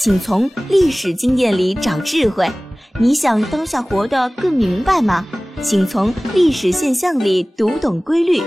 请从历史经验里找智慧。你想当下活得更明白吗？请从历史现象里读懂规律。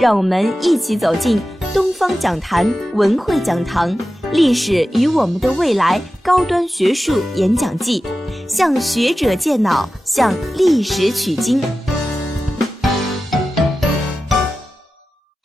让我们一起走进东方讲坛文汇讲堂《历史与我们的未来》高端学术演讲季，向学者借脑，向历史取经。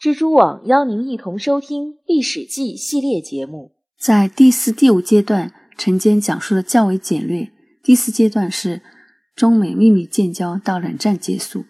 蜘蛛网邀您一同收听《历史记》系列节目。在第四、第五阶段，陈坚讲述的较为简略。第四阶段是中美秘密建交到冷战结束，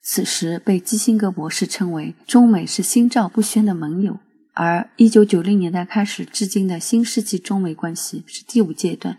此时被基辛格博士称为中美是心照不宣的盟友。而一九九零年代开始至今的新世纪中美关系是第五阶段。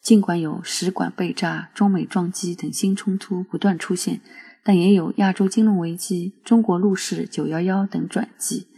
尽管有使馆被炸、中美撞击等新冲突不断出现。但也有亚洲金融危机、中国陆氏九幺幺等转机。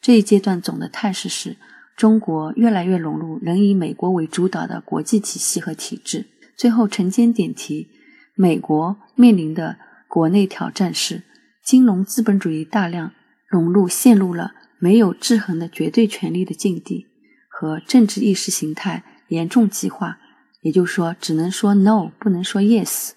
这一阶段总的态势是，中国越来越融入仍以美国为主导的国际体系和体制。最后，陈坚点题：美国面临的国内挑战是，金融资本主义大量融入，陷入了没有制衡的绝对权力的境地，和政治意识形态严重极化。也就是说，只能说 no，不能说 yes。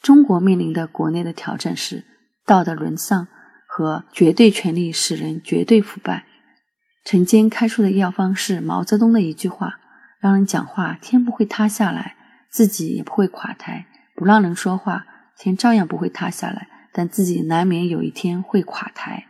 中国面临的国内的挑战是道德沦丧和绝对权力使人绝对腐败。陈坚开出的药方是毛泽东的一句话：“让人讲话，天不会塌下来，自己也不会垮台；不让人说话，天照样不会塌下来，但自己难免有一天会垮台。”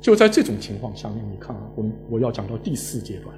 就在这种情况下面，你看啊，我我要讲到第四阶段，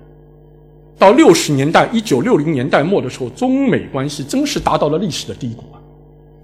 到六十年代，一九六零年代末的时候，中美关系真是达到了历史的低谷啊。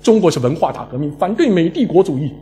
中国是文化大革命，反对美帝国主义，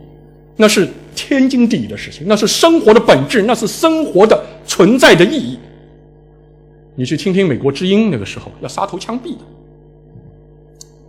那是天经地义的事情，那是生活的本质，那是生活的存在的意义。你去听听美国之音，那个时候要杀头枪毙的。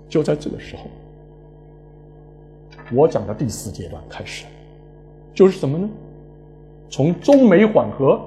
就在这个时候，我讲的第四阶段开始，就是什么呢？从中美缓和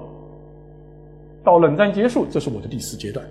到冷战结束，这是我的第四阶段。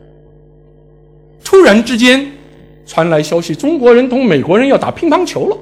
突然之间。传来消息，中国人同美国人要打乒乓球了。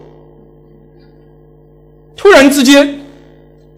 突然之间，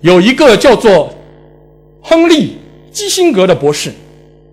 有一个叫做亨利·基辛格的博士，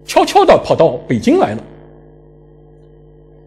悄悄地跑到北京来了。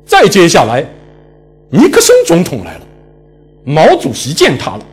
再接下来，尼克松总统来了，毛主席见他了。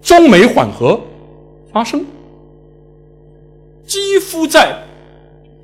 中美缓和发生，几乎在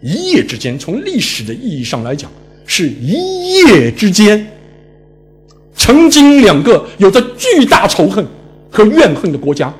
一夜之间，从历史的意义上来讲。是一夜之间，曾经两个有着巨大仇恨和怨恨的国家，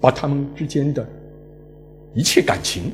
把他们之间的一切感情、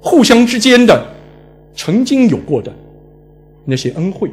互相之间的曾经有过的那些恩惠，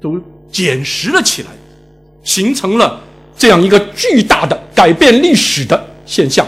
都捡拾了起来，形成了这样一个巨大的改变历史的现象，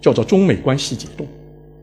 叫做中美关系解冻。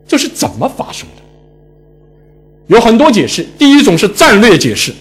这是怎么发生的？有很多解释，第一种是战略解释，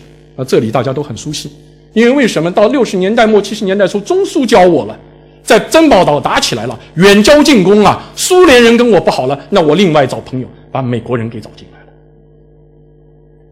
这里大家都很熟悉，因为为什么到六十年代末七十年代初，中苏交我了，在珍宝岛打起来了，远交近攻啊，苏联人跟我不好了，那我另外找朋友把美国人给找进来了。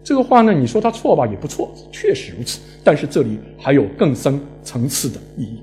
这个话呢，你说他错吧，也不错，确实如此。但是这里还有更深层次的意义，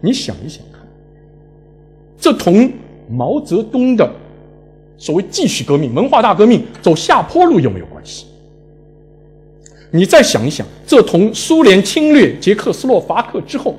你想一想看，这同毛泽东的。所谓继续革命、文化大革命走下坡路有没有关系？你再想一想，这同苏联侵略捷克斯洛伐克之后，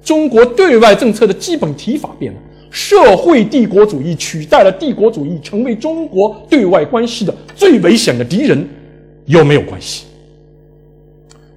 中国对外政策的基本提法变了，社会帝国主义取代了帝国主义，成为中国对外关系的最危险的敌人，有没有关系？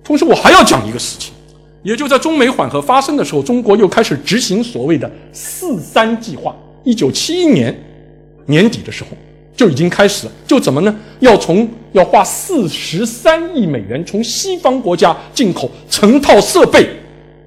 同时，我还要讲一个事情，也就在中美缓和发生的时候，中国又开始执行所谓的“四三计划”。一九七一年。年底的时候就已经开始了，就怎么呢？要从要花四十三亿美元从西方国家进口成套设备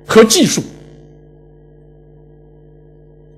和技术。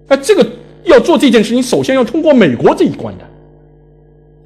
那这个要做这件事情，首先要通过美国这一关的。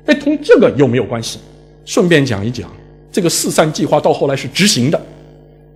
哎，同这个有没有关系？顺便讲一讲，这个四三计划到后来是执行的，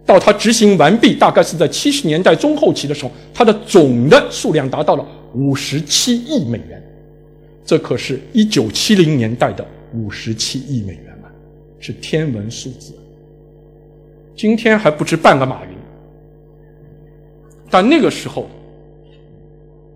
到它执行完毕，大概是在七十年代中后期的时候，它的总的数量达到了五十七亿美元，这可是一九七零年代的五十七亿美元啊，是天文数字。今天还不值半个马云，但那个时候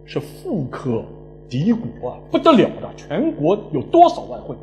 是富可敌国啊，不得了的，全国有多少外汇？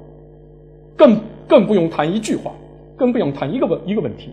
更更不用谈一句话，更不用谈一个问一个问题。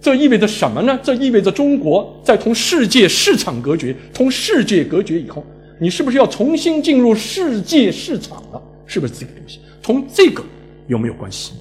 这意味着什么呢？这意味着中国在同世界市场隔绝、同世界隔绝以后，你是不是要重新进入世界市场了？是不是这个东西？同这个有没有关系？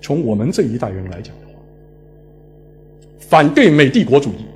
从我们这一代人来讲的话，反对美帝国主义，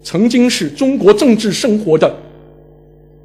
曾经是中国政治生活的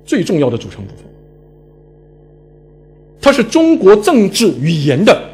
最重要的组成部分。它是中国政治语言的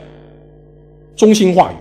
中心话语，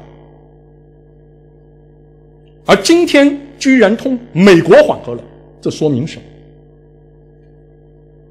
而今天居然通美国缓和了，这说明什么？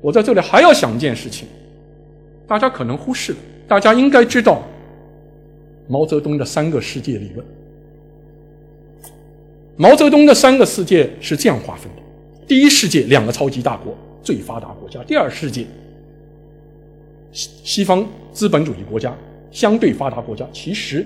我在这里还要想一件事情，大家可能忽视了，大家应该知道。毛泽东的三个世界理论，毛泽东的三个世界是这样划分的：第一世界，两个超级大国，最发达国家；第二世界，西西方资本主义国家，相对发达国家。其实，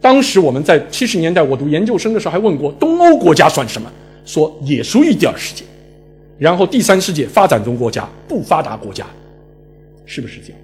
当时我们在七十年代我读研究生的时候还问过，东欧国家算什么？说也属于第二世界。然后第三世界，发展中国家、不发达国家，是不是这样？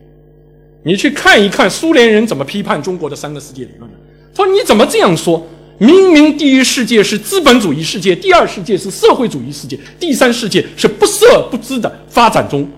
你去看一看苏联人怎么批判中国的三个世界理论的。他说：“你怎么这样说？明明第一世界是资本主义世界，第二世界是社会主义世界，第三世界是不色不知的发展中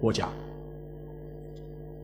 国家。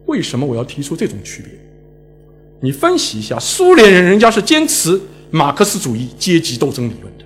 为什么我要提出这种区别？你分析一下，苏联人人家是坚持马克思主义阶级斗争理论的，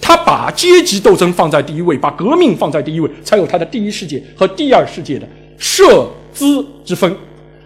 他把阶级斗争放在第一位，把革命放在第一位，才有他的第一世界和第二世界的社资之分。”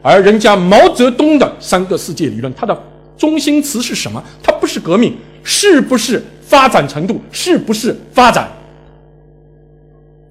而人家毛泽东的三个世界理论，它的中心词是什么？它不是革命，是不是发展程度？是不是发展？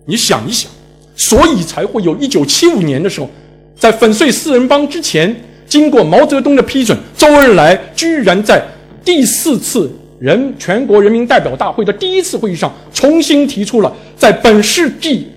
你想一想，所以才会有一九七五年的时候，在粉碎四人帮之前，经过毛泽东的批准，周恩来居然在第四次人全国人民代表大会的第一次会议上，重新提出了在本世纪，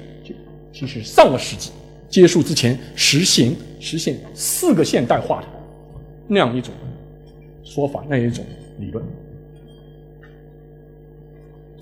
其实上个世纪结束之前实行。实现四个现代化的那样一种说法，那一种理论。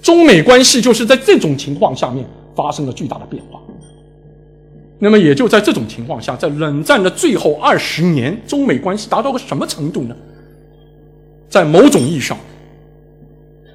中美关系就是在这种情况下面发生了巨大的变化。那么也就在这种情况下，在冷战的最后二十年，中美关系达到个什么程度呢？在某种意义上，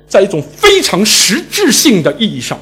在一种非常实质性的意义上，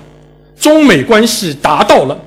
中美关系达到了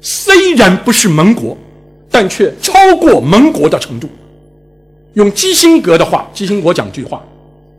虽然不是盟国。但却超过盟国的程度。用基辛格的话，基辛格讲句话，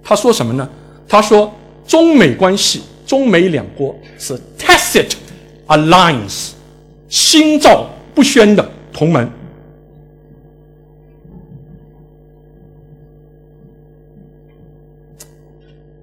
他说什么呢？他说：“中美关系，中美两国是 tacit alliance，心照不宣的同门。”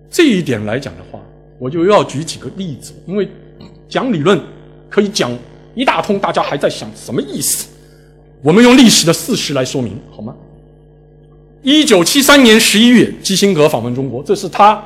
这一点来讲的话，我就要举几个例子，因为讲理论可以讲一大通，大家还在想什么意思。我们用历史的事实来说明好吗？一九七三年十一月，基辛格访问中国，这是他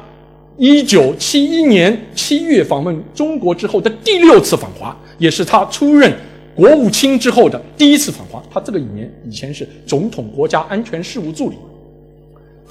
一九七一年七月访问中国之后的第六次访华，也是他出任国务卿之后的第一次访华。他这个一年以前是总统国家安全事务助理，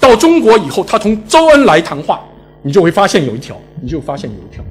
到中国以后，他同周恩来谈话，你就会发现有一条，你就发现有一条，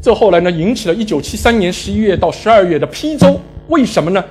这后来呢引起了一九七三年十一月到十二月的批州，为什么呢？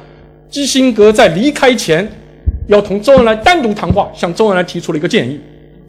基辛格在离开前，要同周恩来单独谈话，向周恩来提出了一个建议。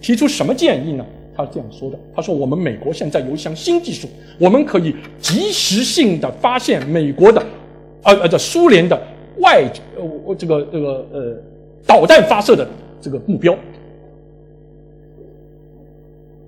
提出什么建议呢？他这样说的：“他说，我们美国现在有一项新技术，我们可以及时性的发现美国的，呃呃，这苏联的外呃这个这个呃导弹发射的这个目标。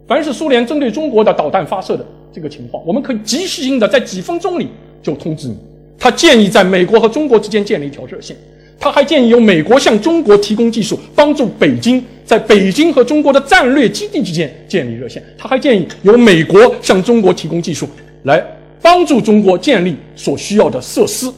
凡是苏联针对中国的导弹发射的这个情况，我们可以及时性的在几分钟里就通知你。”他建议在美国和中国之间建立一条热线，他还建议由美国向中国提供技术，帮助北京在北京和中国的战略基地之间建立热线。他还建议由美国向中国提供技术，来帮助中国建立所需要的设施。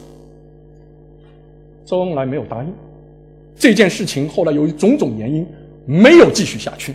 周恩来没有答应。这件事情后来由于种种原因没有继续下去。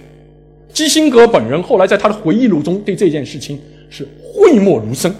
基辛格本人后来在他的回忆录中对这件事情是讳莫如深。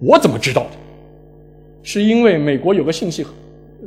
我怎么知道的？是因为美国有个信息，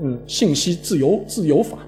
嗯，信息自由自由法。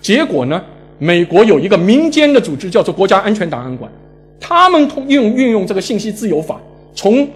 结果呢，美国有一个民间的组织叫做国家安全档案馆，他们通用运用这个信息自由法，从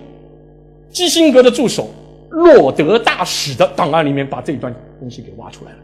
基辛格的助手洛德大使的档案里面把这一段东西给挖出来了。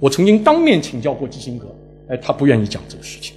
我曾经当面请教过基辛格，哎，他不愿意讲这个事情，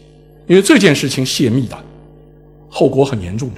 因为这件事情泄密的，后果很严重的。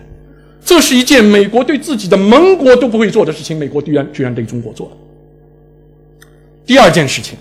这是一件美国对自己的盟国都不会做的事情，美国居然居然对中国做了。第二件事情，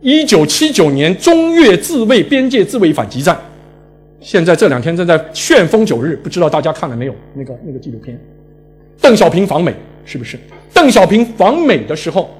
一九七九年中越自卫边界自卫反击战，现在这两天正在旋风九日，不知道大家看了没有？那个那个纪录片，邓小平访美是不是？邓小平访美的时候，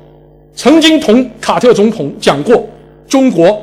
曾经同卡特总统讲过中国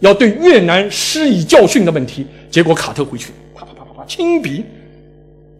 要对越南施以教训的问题，结果卡特回去啪啪啪啪啪亲笔。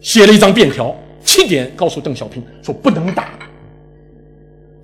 写了一张便条，七点告诉邓小平说不能打。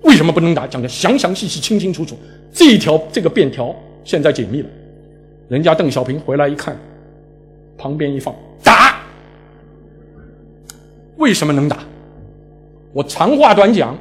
为什么不能打？讲的详详细细、清清楚楚。这一条这个便条现在解密了，人家邓小平回来一看，旁边一放打。为什么能打？我长话短讲。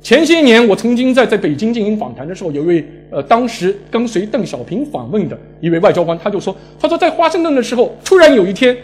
前些年我曾经在在北京进行访谈的时候，有一位呃当时跟随邓小平访问的一位外交官，他就说：“他说在华盛顿的时候，突然有一天。”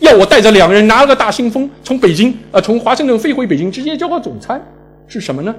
要我带着两个人拿了个大信封从北京呃从华盛顿飞回北京直接交给总参是什么呢？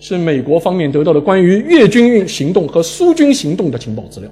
是美国方面得到的关于越军运行动和苏军行动的情报资料。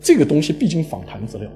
这个东西毕竟访谈资料，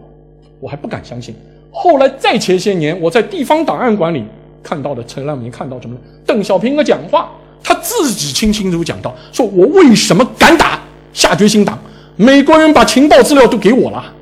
我还不敢相信。后来再前些年我在地方档案馆里看到的陈亮明看到什么呢？邓小平的讲话，他自己清清楚楚讲到，说我为什么敢打，下决心打，美国人把情报资料都给我了。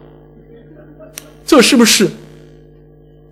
这是不是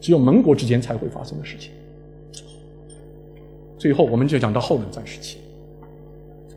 只有盟国之间才会发生的事情？最后，我们就讲到后冷战时期。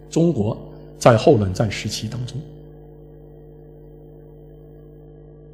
中国在后冷战时期当中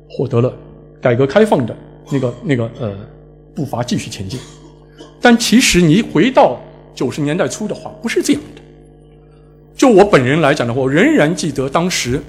获得了改革开放的那个那个呃步伐继续前进，但其实你回到九十年代初的话，不是这样的。就我本人来讲的话，我仍然记得当时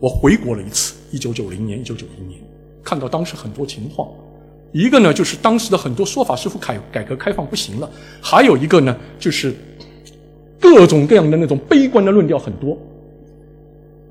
我回国了一次，一九九零年、一九九一年。看到当时很多情况，一个呢就是当时的很多说法似乎改改革开放不行了，还有一个呢就是各种各样的那种悲观的论调很多。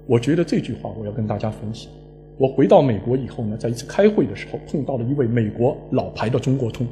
我觉得这句话我要跟大家分享。我回到美国以后呢，在一次开会的时候碰到了一位美国老牌的中国通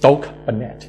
，Doc Bennett，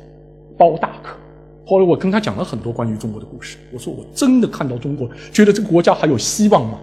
包大可。后来我跟他讲了很多关于中国的故事。我说我真的看到中国，觉得这个国家还有希望吗？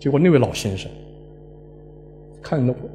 结果那位老先生。看了我，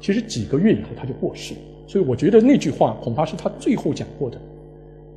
其实几个月以后他就过世了，所以我觉得那句话恐怕是他最后讲过的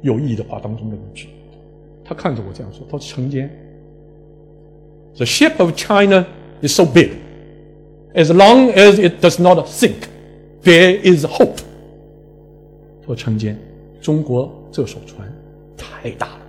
有意义的话当中的一句。他看着我这样说：“他说陈坚，The ship of China is so big, as long as it does not sink, there is hope。”说陈坚，中国这艘船太大了，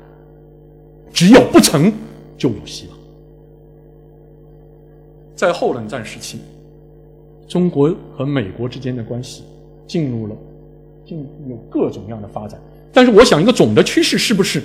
只要不沉就有希望。在后冷战时期。中国和美国之间的关系进入了进有各种各样的发展，但是我想一个总的趋势是不是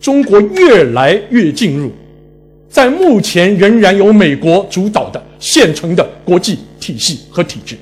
中国越来越进入在目前仍然由美国主导的现成的国际体系和体制？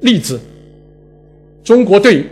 例子：中国对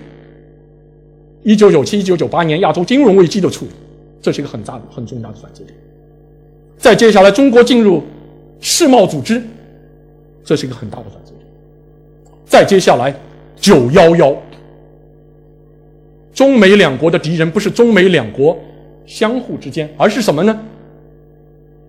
一九九七、一九九八年亚洲金融危机的处理，这是一个很大的、很重大的转折点。再接下来，中国进入。世贸组织，这是一个很大的转折点。再接下来，九幺幺，中美两国的敌人不是中美两国相互之间，而是什么呢？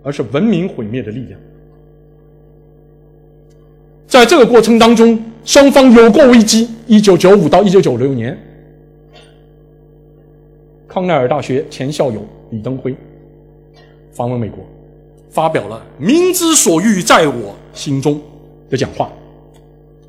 而是文明毁灭的力量。在这个过程当中，双方有过危机。一九九五到一九九六年，康奈尔大学前校友李登辉访问美国。发表了“民之所欲，在我心中”的讲话，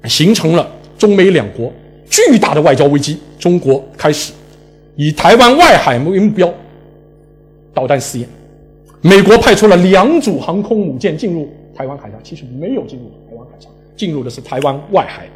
形成了中美两国巨大的外交危机。中国开始以台湾外海为目标导弹试验，美国派出了两组航空母舰进入台湾海峡，其实没有进入台湾海峡，进入的是台湾外海。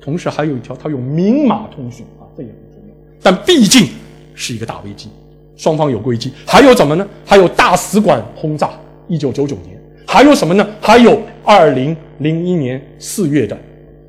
同时还有一条，它有明码通讯啊，这也很重要。但毕竟是一个大危机，双方有危机，还有怎么呢？还有大使馆轰炸，一九九九年，还有什么呢？还有二零零一年四月的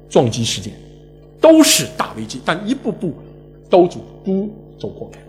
撞击事件，都是大危机，但一步步都走都走过来了。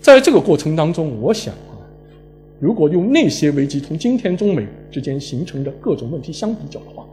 在这个过程当中，我想啊，如果用那些危机同今天中美之间形成的各种问题相比较的话，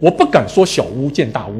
我不敢说小巫见大巫，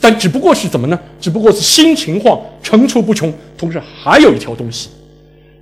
但只不过是怎么呢？只不过是新情况层出不穷。同时还有一条东西，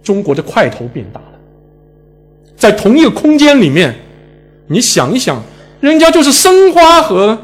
中国的块头变大了，在同一个空间里面，你想一想，人家就是申花和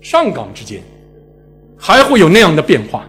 上港之间，还会有那样的变化，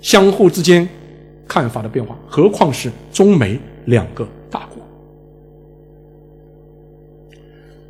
相互之间。看法的变化，何况是中美两个大国？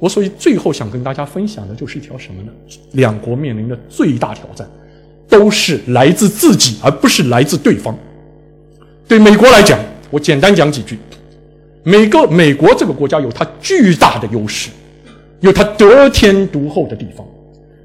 我所以最后想跟大家分享的就是一条什么呢？两国面临的最大挑战，都是来自自己，而不是来自对方。对美国来讲，我简单讲几句：每个美国这个国家有它巨大的优势，有它得天独厚的地方。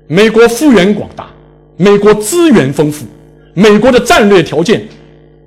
美国幅员广大，美国资源丰富，美国的战略条件。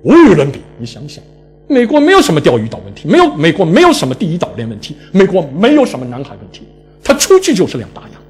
无与伦比，你想想，美国没有什么钓鱼岛问题，没有美国没有什么第一岛链问题，美国没有什么南海问题，它出去就是两大洋。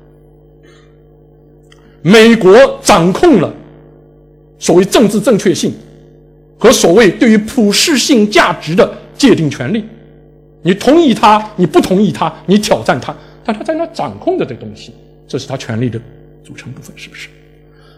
美国掌控了所谓政治正确性和所谓对于普世性价值的界定权利，你同意他，你不同意他，你挑战他，但他在那掌控着这东西，这是他权力的组成部分，是不是？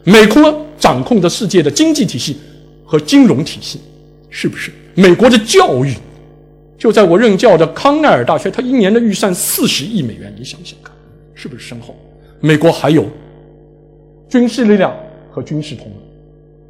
美国掌控着世界的经济体系。和金融体系，是不是？美国的教育，就在我任教的康奈尔大学，它一年的预算四十亿美元，你想想看，是不是深厚？美国还有军事力量和军事同盟，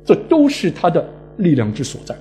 这都是它的力量之所在。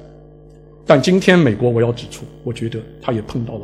但今天美国，我要指出，我觉得它也碰到了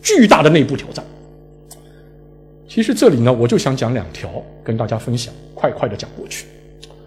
巨大的内部挑战。其实这里呢，我就想讲两条，跟大家分享，快快的讲过去，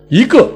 一个。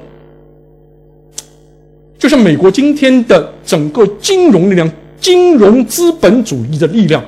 就是美国今天的整个金融力量、金融资本主义的力量，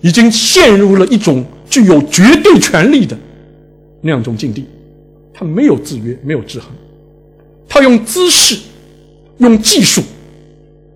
已经陷入了一种具有绝对权力的那样一种境地。它没有制约，没有制衡，它用姿势、用技术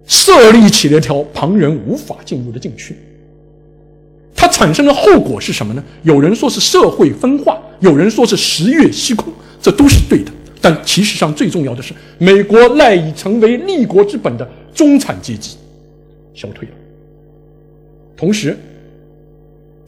设立起了一条旁人无法进入的禁区。它产生的后果是什么呢？有人说是社会分化，有人说是十月虚空，这都是对的。但其实上最重要的是，美国赖以成为立国之本的中产阶级消退了。同时，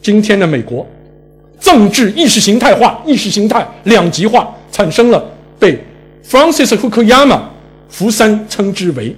今天的美国政治意识形态化、意识形态两极化，产生了被 Francis Fukuyama 福山称之为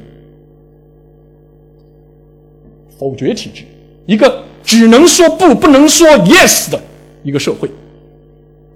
否决体制，一个只能说不、不能说 yes 的一个社会。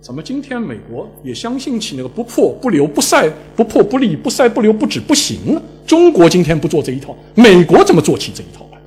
怎么今天美国也相信起那个不破不留不晒不破不立不晒不留不止不行了？中国今天不做这一套，美国怎么做起这一套来？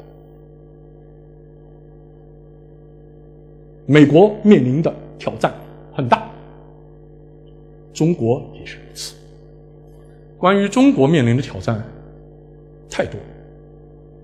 美国面临的挑战很大，中国也是如此。关于中国面临的挑战太多，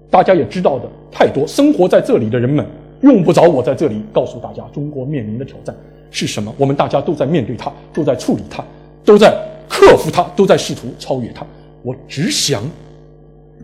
大家也知道的太多。生活在这里的人们用不着我在这里告诉大家，中国面临的挑战。是什么？我们大家都在面对它，都在处理它，都在克服它，都在试图超越它。我只想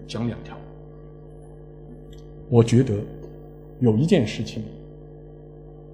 讲两条。我觉得有一件事情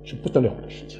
是不得了的事情，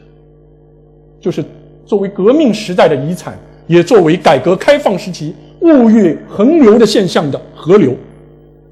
就是作为革命时代的遗产，也作为改革开放时期物欲横流的现象的河流，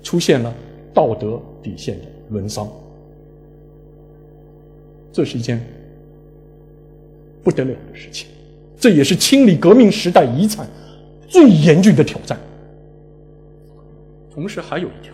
出现了道德底线的沦丧。这是一件。不得了的事情，这也是清理革命时代遗产最严峻的挑战。同时还有一条，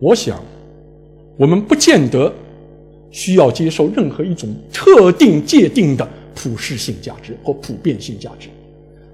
我想，我们不见得需要接受任何一种特定界定的普适性价值或普遍性价值，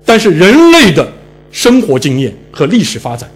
但是人类的生活经验和历史发展，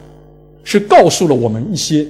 是告诉了我们一些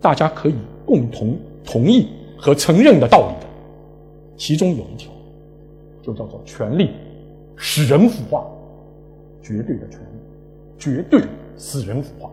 大家可以共同同意和承认的道理。其中有一条，就叫做权力使人腐化，绝对的权力绝对使人腐化。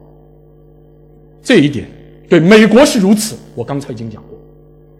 这一点对美国是如此，我刚才已经讲过，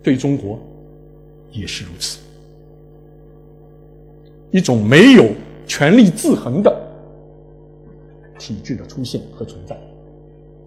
对中国也是如此。一种没有权力制衡的体制的出现和存在，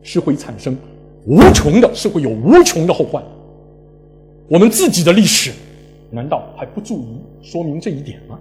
是会产生无穷的，是会有无穷的后患。我们自己的历史，难道还不足以说明这一点吗？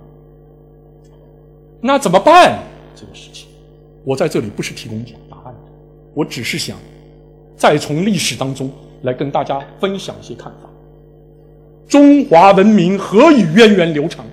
那怎么办？这个事情，我在这里不是提供答案，我只是想再从历史当中来跟大家分享一些看法。中华文明何以源远流长？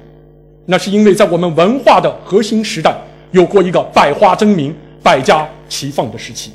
那是因为在我们文化的核心时代，有过一个百花争鸣、百家齐放的时期。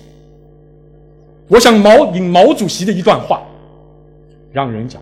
我想毛引毛主席的一段话。让人讲，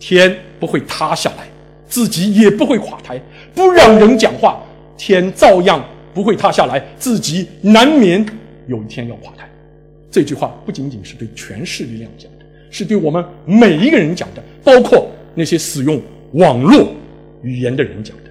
天不会塌下来，自己也不会垮台；不让人讲话，天照样不会塌下来，自己难免有一天要垮台。这句话不仅仅是对权势力量讲的，是对我们每一个人讲的，包括那些使用网络语言的人讲的。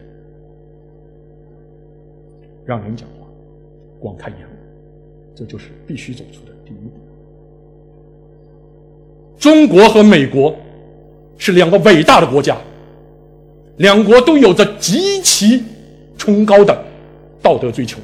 让人讲话，广开言路，这就是必须走出的第一步。中国和美国是两个伟大的国家，两国都有着极其崇高的道德追求。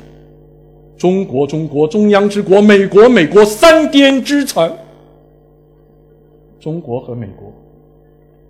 中国，中国，中央之国；美国，美国，三颠之城。中国和美国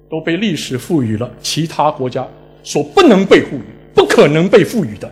都被历史赋予了其他国家所不能被赋予、不可能被赋予的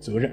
责任。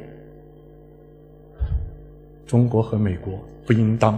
中国和美国不应当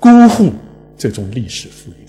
辜负。这种历史赋予，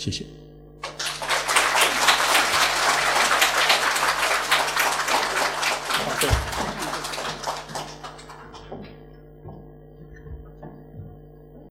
谢谢。